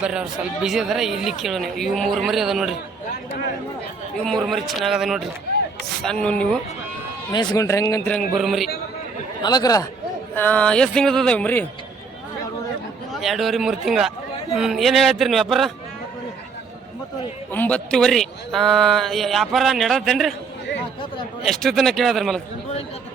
ಬರ್ರಿ ಅವ್ರು ಸ್ವಲ್ಪ ಬಿಸಿ ಅದಾರ, ಇಲ್ಲಿ ಕೇಳೋಣ ಇವು ಮೂರು ಮರಿ ಅದ ನೋಡ್ರಿ. ಇವು ಮೂರು ಮರಿ ಚೆನ್ನಾಗದ ನೋಡ್ರಿ. ಸಣ್ಣ ನೀವು. ಮೇಯಿಸ್ಕೊಂಡ್ರೆ ಹೆಂಗಂತೀರಿ ಹಂಗೆ ಬರೋ ಮರಿ? ನಾಲ್ಕರ? ಎಷ್ಟು ತಿಂಗಳು ಅದಾವೆ ಮರಿ? ಎರಡೂವರೆ, ಮೂರು ತಿಂಗಳ. ಏನು ಹೇಳತ್ತೀರಿ ನೀವು ವ್ಯಾಪಾರ? ಒಂಬತ್ತುವರೆ. ವ್ಯಾಪಾರ ನಡೆದತ್ತೇನ್ರಿ ಎಷ್ಟು ದಿನ ಕೇಳದ್ರ ಮಲಕ್?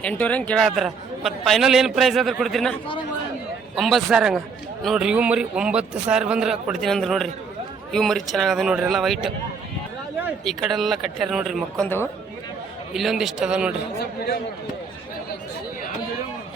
ಎಂಟೂರ ಹಂಗೆ ಕೇಳತ್ತಾರ ಮತ್ತು ಫೈನಲ್ ಏನು ಪ್ರೈಸ್ ಆದ್ರೆ ಕೊಡ್ತೀನಿ ಒಂಬತ್ತು ಸಾವಿರ ಹಂಗೆ. ನೋಡ್ರಿ, ಇವು ಮರಿ ಒಂಬತ್ತು ಸಾವಿರ ಬಂದ್ರೆ ಕೊಡ್ತೀನಿ ಅಂದ್ರೆ ನೋಡ್ರಿ. ಇವು ಮರಿ ಚೆನ್ನಾಗದ ನೋಡ್ರಿ, ಎಲ್ಲ ವೈಟ್ ಈ ಕಡೆ ಎಲ್ಲ ಕಟ್ಟ್ಯಾರ ನೋಡ್ರಿ, ಮಕ್ಕೊಂದವು. ಇಲ್ಲೊಂದಿಷ್ಟು ಅದ ನೋಡ್ರಿ.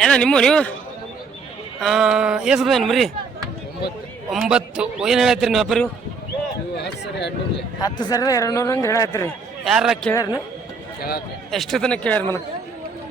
ಏನ ನಿಮ್ಮ, ನೀವು? ಎಷ್ಟದೇನು ಮರಿ? ಒಂಬತ್ತು. ಏನು ಹೇಳತ್ತೀರಿ ನೀವು ವ್ಯಾಪಾರಿ ಹತ್ತು ಸಾವಿರ ಎರಡು ನೂರ ಹಂಗೆ ಹೇಳತ್ತೀರಿ. ಯಾರ ಕೇಳ್ಯಾರ ಎಷ್ಟು ತನಕ ಕೇಳ್ಯಾರ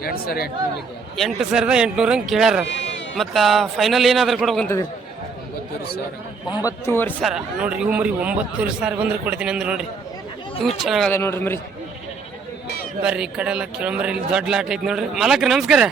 ಎರಡು ಸಾವಿರ ಎಂಟು ಎಂಟು ಸಾವಿರದ ಎಂಟುನೂರ ಹಂಗೆ ಕೇಳ್ಯಾರ. ಮತ್ತು ಫೈನಲ್ ಏನಾದರೂ ಕೊಡ್ಬೇಕಂತದ್ರಿ ಒಂಬತ್ತೂವರೆ ಸಾವಿರ. ನೋಡ್ರಿ ಇವು ಮರಿ ಒಂಬತ್ತೂವರೆ ಸಾವಿರ ಬಂದ್ರೆ ಕೊಡ್ತೀನಿ ಅಂದ್ರೆ ನೋಡ್ರಿ. ಇವು ಚೆನ್ನಾಗದ ನೋಡ್ರಿ ಮರಿ. ಬರ್ರಿ ಈ ಕಡೆ ಎಲ್ಲ ಕೇಳಂಬರ್ರಿ ಇಲ್ಲಿ ದೊಡ್ಡ ಲಾಟ್ ಐತಿ ನೋಡ್ರಿ. ಮಾಲಕ್ರಿ ನಮಸ್ಕಾರ.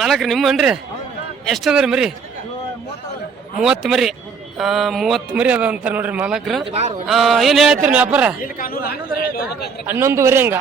ಮಾಲಕ್ರಿ ನಿಮ್ಮ ಅನ್ರಿ? ಅದ ರೀ ಮರಿ? ಮೂವತ್ತು ಮರಿ. ಮೂವತ್ತು ಮರಿ ಅದ ಅಂತ ನೋಡ್ರಿ ಮಾಲಕ್ರ. ಏನು ಹೇಳ್ತೀರಿ ವ್ಯಾಪಾರ? ಹನ್ನೊಂದುವರೆ ಹಂಗ.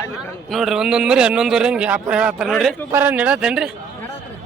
ನೋಡ್ರಿ, ಒಂದೊಂದು ಮರಿ ಹನ್ನೊಂದುವರೆ ಹಂಗೆ ವ್ಯಾಪಾರ ಹೇಳತ್ತಾರ ನೋಡ್ರಿ. ವ್ಯಾಪಾರ ನಡತೇನ್ರಿ?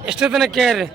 ಎಷ್ಟು ದಿನ ಕೇಳ್ರಿ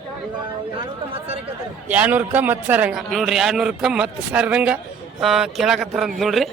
ಎರಡ್ನೂರಕ್ಕೆ ಮತ್ತು ಸಾರ್ ಹಂಗ. ನೋಡ್ರಿ, ಎರಡ್ನೂರಕ್ಕೆ ಮತ್ತು ಸಾವಿರದಂಗ ಕೇಳಕತ್ತಾರ ಅಂತ ನೋಡ್ರಿ.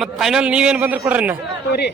ಮತ್ತು ಫೈನಲ್ ನೀವೇನು ಬಂದ್ರೆ ಕೊಡ್ರಿ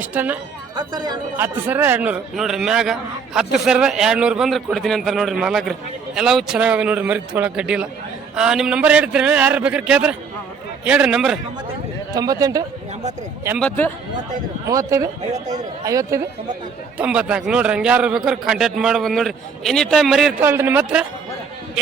ಎಷ್ಟನ್ನ ಹತ್ತು ಸಾವಿರ ಎರಡ್ನೂರು. ನೋಡ್ರಿ ಮ್ಯಾಗ ಹತ್ತು ಸಾವಿರದ ಎರಡ್ನೂರು ಬಂದ್ರೆ ಕೊಡ್ತೀನಿ ಅಂತ ನೋಡ್ರಿ ಮಾಲಕ್ರಿ. ಎಲ್ಲವೂ ಚೆನ್ನಾಗದ ನೋಡ್ರಿ ಮರಿ ತೊಗೊಳಕ್ಕೆ ಗಡ್ಡಿ ಇಲ್ಲ. ನಿಮ್ಮ ನಂಬರ್ ಹೇಳ್ತೀರಿ ಯಾರು ಬೇಕಾದ್ರೆ ಕೇಳ್ತಾರೆ? ಹೇಳ್ರಿ ನಂಬರ್ ತೊಂಬತ್ತೆಂಟು? ಎಂಬತ್ತು? ಮೂವತ್ತೈದು. ಐವತ್ತೈದು. ತೊಂಬತ್ನಾಲ್ಕು. ನೋಡ್ರಿ ಹಂಗೆ ಯಾರು ಬೇಕಾದ್ರೆ ಕಾಂಟ್ಯಾಕ್ಟ್ ಮಾಡ್ಬೋದು ನೋಡ್ರಿ. ಎನಿ ಟೈಮ್ ಮರಿ ಇರ್ತಾವಲ್ರಿ ನಿಮ್ಮ ಹತ್ರ?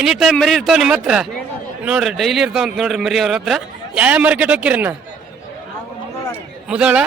ಎನಿ ಟೈಮ್ ಮರಿ ಇರ್ತಾವ ನಿಮ್ಮ ಹತ್ರ? ನೋಡ್ರಿ ಡೈಲಿ ಇರ್ತಾವಂತ ನೋಡ್ರಿ ಮರಿ ಅವ್ರ ಹತ್ರ. ಯಾವ ಮಾರ್ಕೆಟ್ ಹೋಗಿರಣ್ಣ ನಾ ಮುದೋಳ,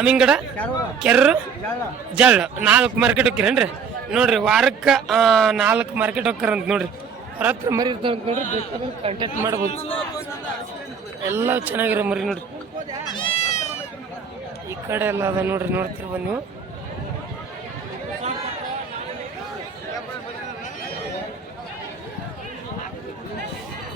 ಅಮಿಂಗಡ, ಕೆರ್ರು, ಜಳ್ಳ. ನಾಲ್ಕು ಮಾರ್ಕೆಟ್ ಹೋಕ್ಕಿರೇನ್ರಿ? ನೋಡ್ರಿ, ವಾರಕ್ಕೆ ನಾಲ್ಕು ಮಾರ್ಕೆಟ್ ಹೋಗ್ತಾರಂತ ನೋಡ್ರಿ. ಹತ್ರ ಮರಿ ಇರ್ತಾರಂತ ನೋಡ್ರಿ, ಬೇಕಾದ್ರೆ ಕಾಂಟ್ಯಾಕ್ಟ್ ಮಾಡ್ಬೋದು. ಎಲ್ಲ ಚೆನ್ನಾಗಿರೋ ಮರಿ ನೋಡ್ರಿ. ಈ ಕಡೆ ಎಲ್ಲ ಅದ ನೋಡ್ರಿ, ನೋಡ್ತಿರ್ಬೋದು ನೀವು.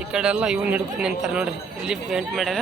ಈ ಕಡೆ ಎಲ್ಲ ಇವ್ನ ಹಿಡ್ಕೊಂಡು ನಿಂತಾರೆ ನೋಡ್ರಿ. ಇಲ್ಲಿ ಪೇಂಟ್ ಮಾಡ್ಯಾರ.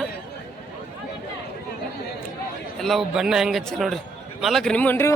ಎಲ್ಲವೂ ಬಣ್ಣ ಹೆಂಗೆ ಹಚ್ಚ ನೋಡ್ರಿ. ಮಲಕ್ ನಿಮ್ಮ ಅನ್ರಿ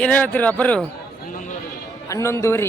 ಏನು ಹೇಳ್ತೀರಿ ಅಪ್ಪರು ಹನ್ನೊಂದುವರೆ.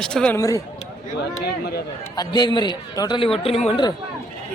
ಎಷ್ಟದ ಮರಿ? ಹದಿನೈದು ಮರಿ. ಟೋಟಲಿ ಒಟ್ಟು ನಿಮ್ಮನ್ರಿ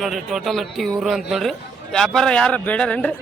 ನೋಡ್ರಿ ಟೋಟಲ್ ಒಟ್ಟು ಇವರು ಅಂತ ನೋಡ್ರಿ. ವ್ಯಾಪಾರ ಯಾರ ಬೇಡರೇನ್ರಿ?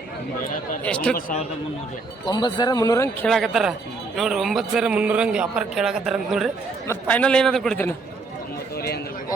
ಎಷ್ಟು? ಮುನ್ನೂರು ಒಂಬತ್ತು ಸಾವಿರ ಮುನ್ನೂರಂಗೆ ಕೇಳಾಕತ್ತಾರ. ನೋಡ್ರಿ, ಒಂಬತ್ತು ಸಾವಿರ ಮುನ್ನೂರಂಗೆ ವ್ಯಾಪಾರ ಕೇಳಾಕತ್ತಾರ ಅಂತ ನೋಡ್ರಿ. ಮತ್ತು ಫೈನಲ್ ಏನಾದ್ರು ಕೊಡ್ತೀನಿ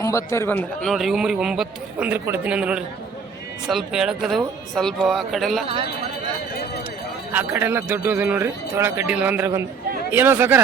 ಒಂಬತ್ತುವರೆ ಬಂದ್ರೆ. ನೋಡ್ರಿ ಇವ್ರಿಗೆ ಒಂಬತ್ತುವರೆ ಬಂದ್ರೆ ಕೊಡ್ತೀನಿ ಅಂದ್ರೆ ನೋಡ್ರಿ. ಸ್ವಲ್ಪ ಎಳಕದವು ಸ್ವಲ್ಪ ಆ ಕಡೆ ಎಲ್ಲ ಆ ಕಡೆ ಎಲ್ಲ ದೊಡ್ಡದು ನೋಡ್ರಿ ತೋಳ ಕಡ್ಡಿಲ್ಲ ಅಂದ್ರೆ ಬಂದು. ಏನೋ ಸಕರ?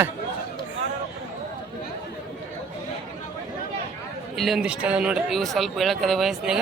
ಇಲ್ಲಿ ಒಂದಿಷ್ಟು ಅದ ನೋಡ್ರಿ, ಇವು ಸ್ವಲ್ಪ ಎಳಕದ ವಯಸ್ಸಿನಾಗ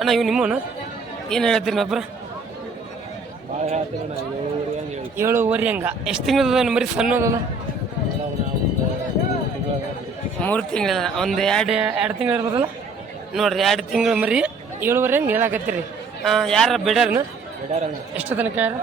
ಅಣ್ಣ, ಇವು ನಿಮ್ಮನ? ಏನು ಹೇಳ್ತೀರಿ ಏಳು ಏಳುವರೆ ಹಂಗ. ಎಷ್ಟು ತಿಂಗಳದ ಮರಿ ಸಣ್ಣದಲ್ಲ ಮೂರು ತಿಂಗಳ ಒಂದು ಎರಡು ಎರಡು ತಿಂಗಳು ಇರ್ಬೋದಲ್ಲ? ನೋಡ್ರಿ, ಎರಡು ತಿಂಗಳು ಮರಿ ಏಳುವರೆ ಹಂಗೆ ಹೇಳಕತ್ತೀರಿ ಯಾರ ಬಿಡರ್ನ? ಎಷ್ಟು ತನಕ ಹೇಳ್ಯಾರ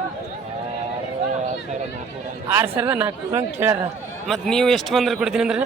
ಆರು ಸಾವಿರದ ನಾಲ್ಕುನೂರ ಹಂಗೆ ಕೇಳ್ಯಾರ. ಮತ್ತು ನೀವು ಎಷ್ಟು ಬಂದ್ರೆ ಕೊಡ್ತೀನಿ ಅಂದ್ರೆ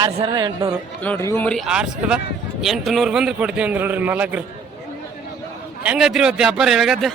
ಆರು ಸಾವಿರದ ಎಂಟುನೂರು. ನೋಡಿರಿ ಇವು ಮರಿ ಆರು ಸಾವಿರದ ಎಂಟುನೂರು ಬಂದ್ರೆ ಕೊಡ್ತೀನಿ ಅಂದ್ರೆ ನೋಡ್ರಿ ಮಲಗ್ರಿ ಹೆಂಗೈತ್ರಿ ಇವತ್ತು ವ್ಯಾಪಾರ ಹೇಳಗತ್ತೆ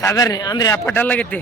ಸಾಧಾರಣ ಅಂದ್ರೆ ವ್ಯಾಪಾರ ಡಲ್ ಆಗೈತಿ.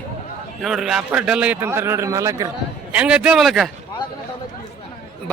ನೋಡ್ರಿ ವ್ಯಾಪಾರ ಡಲ್ ಆಗೈತಿ ಅಂತಾರೆ ನೋಡ್ರಿ ಮಲಕ್ರಿ. ಹೆಂಗೈತೆ ಮಲಕ?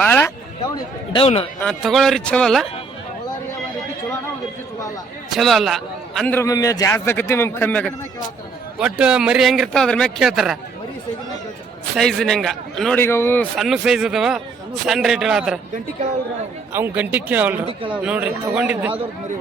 ಭಾಳ ಡೌನ್ ತಗೊಳ್ಳೋರಿ ಚಲೋ ಅಲ್ಲ? ಚಲೋ ಅಲ್ಲ. ಅಂದ್ರೆ ಒಮ್ಮೆ ಜಾಸ್ತಿ ಆಗತ್ತೆ ಒಮ್ಮೆ ಕಮ್ಮಿ ಆಗತ್ತೆ ಒಟ್ಟು ಮರಿ ಹೆಂಗಿರ್ತಾವ ಅದ್ರ ಮ್ಯಾಗ ಕೇಳ್ತಾರ? ಸೈಜ್ ಹೆಂಗ? ನೋಡಿ ಈಗ ಅವು ಸಣ್ಣ ಸೈಜ್ ಅದಾವ ಸಣ್ಣ ರೇಟ್ ಹೇಳತ್ತಾರ ಗಂಟಿ ಅವ್ನು ಗಂಟಿಗೆ ಕೇಳವಲ್ರಿ. ನೋಡ್ರಿ ತಗೊಂಡಿದ್ದೆ. ಮರಿ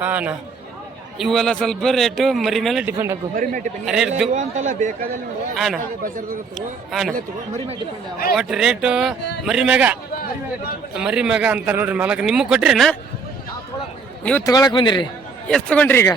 ಹಾ ಹಾಂ ಇವೆಲ್ಲ ಸ್ವಲ್ಪ ರೇಟು ಮರಿ ಮೇಲೆ ಡಿಪೆಂಡ್ ಆಗ್ತದೆ ರೇಟ್. ಹಾಂ ಹಾಂ ಒಟ್ಟು ರೇಟು ಮರಿ ಮ್ಯಾಗ. ಮರಿ ಮ್ಯಾಗ ಅಂತಾರೆ ನೋಡ್ರಿ ಮಾಲಕ ನಿಮಗೆ ಕೊಟ್ರಿನಾ? ನೀವು ತಗೊಳಕ್ ಬಂದಿರಿ. ಎಷ್ಟು ತಗೊಂಡ್ರಿ ಈಗ?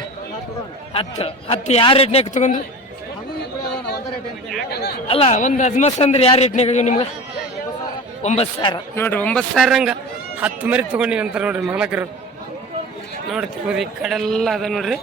ಹತ್ತು. ಹತ್ತು ಯಾವ ರೇಟ್ನಾಗ ತಗೊಂಡ್ರಿ? ಅಲ್ಲ ಒಂದು ಅಜ್ಮಸ್ ಅಂದ್ರೆ ಯಾವ ರೇಟ್ನಾಗ ನಿಮ್ಗೆ? ಒಂಬತ್ತು ಸಾವಿರ. ನೋಡ್ರಿ ಒಂಬತ್ತು ಸಾವಿರ ಹಂಗೆ ಹತ್ತು ಮರಿ ತಗೊಂಡಿ ಅಂತ ನೋಡ್ರಿ ಮಾಲಕರು. ನೋಡ್ತಿರ್ಬೋದು ಈ ಕಡೆ ಎಲ್ಲ ಅದ ನೋಡ್ರಿ.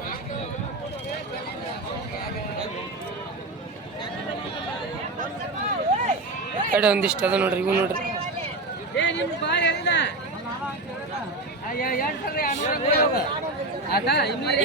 ಕಡೆ ಒಂದಿಷ್ಟು ಅದ ನೋಡ್ರಿ ಇವು ನೋಡ್ರಿ.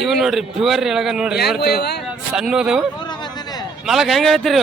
ಇವು ನೋಡ್ರಿ ಪ್ಯೂರ್ ಎಳಗ ನೋಡ್ರಿ ನೋಡ್ತೀವಿ. ಸಣ್ಣ ಅದಾವು. ನಾಲ್ಕು ಹೆಂಗ ಹೇಳ್ತೀರಿ?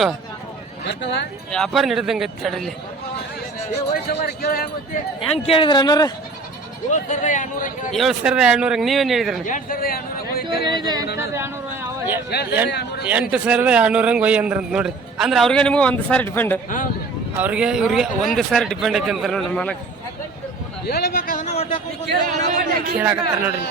ವ್ಯಾಪಾರ ನಡೀದಂಗೆ ತಡ್ರಿ ಹೆಂಗ್ ಕೇಳಿದ್ರ ಅಣ್ಣವ್ರ? ಏಳು ಸಾವಿರದ ಎರಡ್ನೂರ ನೀವೇನು ಹೇಳಿದ್ರಿ ಎಂಟು ಸಾವಿರದ ಎರಡ್ನೂರ ಹಂಗೆ ಒಯ್ಯ ಅಂದ್ರ ನೋಡ್ರಿ. ಅಂದ್ರೆ ಅವ್ರಿಗೆ ನಿಮ್ಗೆ ಒಂದು ಸಾರಿ ಡಿಪೆಂಡ್. ಅವ್ರಿಗೆ, ಇವ್ರಿಗೆ ಒಂದು ಸಾರಿ ಡಿಪೆಂಡ್ ಐತಿ ಅಂತ ನೋಡ್ರಿ ಮಾಲಕ್. ಕೇಳಾಕತ್ತಾರ ನೋಡ್ರಿ.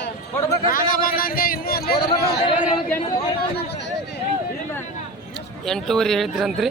ಎಂಟೂವರೆ ಹೇಳ್ತೀರಂತ್ರಿ.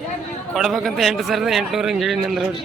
ಕೊಡ್ಬೇಕಂತ ಎಂಟು ಸಾವಿರದ ಎಂಟುನೂರ ಹಂಗೆ ಹೇಳಿ ಅಂದ್ರೆ ನೋಡ್ರಿ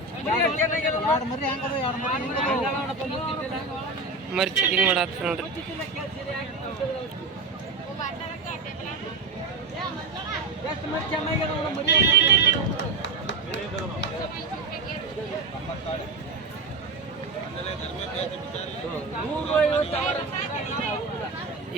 ಎರಡು ಮರಿ ಚೆಕಿಂಗ್ ಮಾಡತ್ತ ನೋಡ್ರಿ.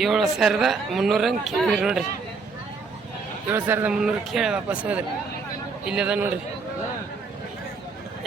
ಏಳು ಸಾವಿರದ ಮುನ್ನೂರ ಕೇಳಿ ನೋಡ್ರಿ. ಏಳು ಸಾವಿರದ ಮುನ್ನೂರು ಕೇಳಿ ವಾಪಸ್ ಹೋದ್ರಿ ಇಲ್ಲದ ನೋಡ್ರಿ.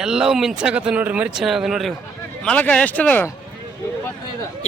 ಎಲ್ಲವೂ ಮಿಂಚಾಕತ್ತ ನೋಡ್ರಿ, ಮರಿ ಚೆನ್ನಾಗದ ನೋಡ್ರಿ. ಮಲಕ ಎಷ್ಟು ಅದಾವ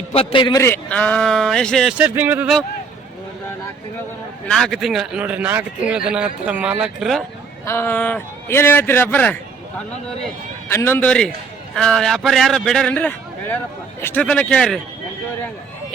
ಇಪ್ಪತ್ತೈದು ಮರಿ. ಎಷ್ಟು ಎಷ್ಟೆಷ್ಟು ಅದು ನಾಲ್ಕು ತಿಂಗಳ. ನೋಡ್ರಿ, ನಾಲ್ಕು ತಿಂಗಳ ಹತ್ರ ಮಾಲಕರು. ಏನು ಹೇಳ್ತೀರಿ ವ್ಯಾಪಾರ ಹನ್ನೊಂದುವರೆ. ವ್ಯಾಪಾರ ಯಾರ ಹೇಳ್ಯಾರಪ್ಪ ಎಷ್ಟು ತನಕ ಕೇಳ್ರಿ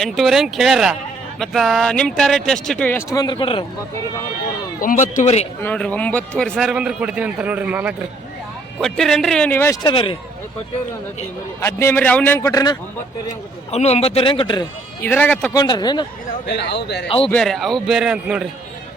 ಎಂಟೂವರೆ ಹಂಗೆ ಕೇಳ್ಯಾರ. ಮತ್ತು ನಿಮ್ಮ ಎಷ್ಟಿಟ್ಟು ಎಷ್ಟು ಬಂದ್ರೆ ಕೊಡ್ರಿ ಒಂಬತ್ತುವರೆ ಬಂದ್ರೆ ಕೊಡ್ಬೋದು ಒಂಬತ್ತುವರೆ. ನೋಡ್ರಿ, ಒಂಬತ್ತುವರೆ ಸಾವಿರ ಬಂದ್ರೆ ಕೊಡ್ತೀನಿ ಅಂತ ನೋಡ್ರಿ ಮಾಲಕ್ರು. ಕೊಟ್ಟಿರೇನ್ರಿ ನೀವು ಎಷ್ಟು ಅದಾವ ರೀ ಕೊಟ್ಟಿವ್ರಿ ಒಂದು ಹತ್ತು ಮರಿ ಹದಿನೈದು ಮರಿ ಅವ್ನ ಹೆಂಗೆ ಕೊಟ್ರನ? ಅವ್ನು ಒಂಬತ್ತುವರೆ ಹೆಂಗೆ ಕೊಟ್ರಿ? ಇದ್ರಾಗ ತಕೊಂಡ್ರೇನ? ಅವು ಬೇರೆ ಅವು ಬೇರೆ ಅಂತ ನೋಡ್ರಿ.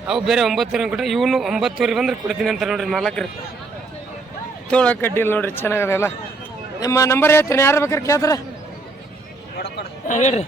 ಅವು ಬೇರೆ ಒಂಬತ್ತುವರೆ ಹೆಂಗ್ ಕೊಟ್ರಿ, ಇವನು ಒಂಬತ್ತುವರೆ ಬಂದ್ರೆ ಕೊಡ್ತೀನಿ ಅಂತ ನೋಡ್ರಿ ಮಾಲಕ್ರಿ. ತೋಳ ಕಡ್ಡಿಲ್ ನೋಡ್ರಿ ಚೆನ್ನಾಗದಲ್ಲ ನಿಮ್ಮ ನಂಬರ್ ಹೇಳ್ತೀನಿ, ಯಾರು ಬೇಕಾರೆ ಕೇಳ್ತಾರ? ಹೇಳ್ರಿ.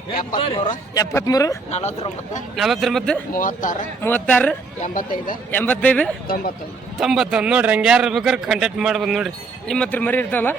ಎಪ್ಪತ್ಮೂರು. ನಲವತ್ತೊಂಬತ್ತು. ಮೂವತ್ತಾರು. ಮೂವತ್ತಾರು. ಎಂಬತ್ತೈದು. ಎಂಬತ್ತೈದು. ತೊಂಬತ್ತೊಂದು. ತೊಂಬತ್ತೊಂದು. ನೋಡ್ರಿ ಹಂಗೆ ಯಾರು ಬೇಕಾದ್ರೆ ಕಾಂಟ್ಯಾಕ್ಟ್ ಮಾಡ್ಬೋದು ನೋಡ್ರಿ. ನಿಮ್ಮ ಹತ್ರ ಮರಿ ಇರ್ತಾವಲ್ಲ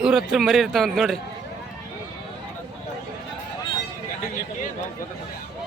ಇವ್ರ ಹತ್ರ ಮರಿ ಇರ್ತಾವಂತ ನೋಡ್ರಿ.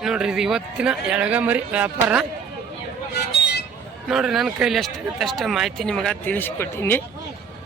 ನೋಡ್ರಿ ಇದು ಇವತ್ತಿನ ಎಳಗ ಮರಿ ವ್ಯಾಪಾರ. ನೋಡ್ರಿ ನನ್ನ ಕೈಲಿ ಎಷ್ಟಾಗುತ್ತೆ ಅಷ್ಟು ಮಾಹಿತಿ ನಿಮಗೆ ತಿಳಿಸ್ಕೊಟ್ಟಿನಿ.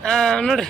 ಆ, ನೋಡ್ರಿ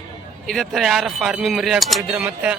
ಇದೇ ಥರ ಯಾರ ಫಾರ್ಮಿಂಗ್ ಮರಿ ಹಾಕೋರಿದ್ರೆ ಮತ್ತು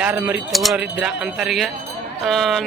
ಯಾರ ಮರಿ ತೊಗೊಳೋರಿದ್ರ ಅಂಥವ್ರಿಗೆ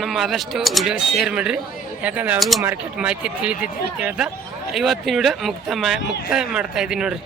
ನಮ್ಮ ಆದಷ್ಟು ವಿಡಿಯೋ ಶೇರ್ ಮಾಡಿರಿ. ಯಾಕಂದ್ರೆ ಅವ್ರಿಗೂ ಮಾರ್ಕೆಟ್ ಮಾಹಿತಿ ತಿಳಿತೈತಿ ಅಂತ ಹೇಳ್ತಾ ಇವತ್ತಿನ ವಿಡಿಯೋ ಮುಕ್ತ ಮಾ ಮುಕ್ತಾಯ ಮಾಡ್ತಾಯಿದ್ದೀನಿ ನೋಡ್ರಿ.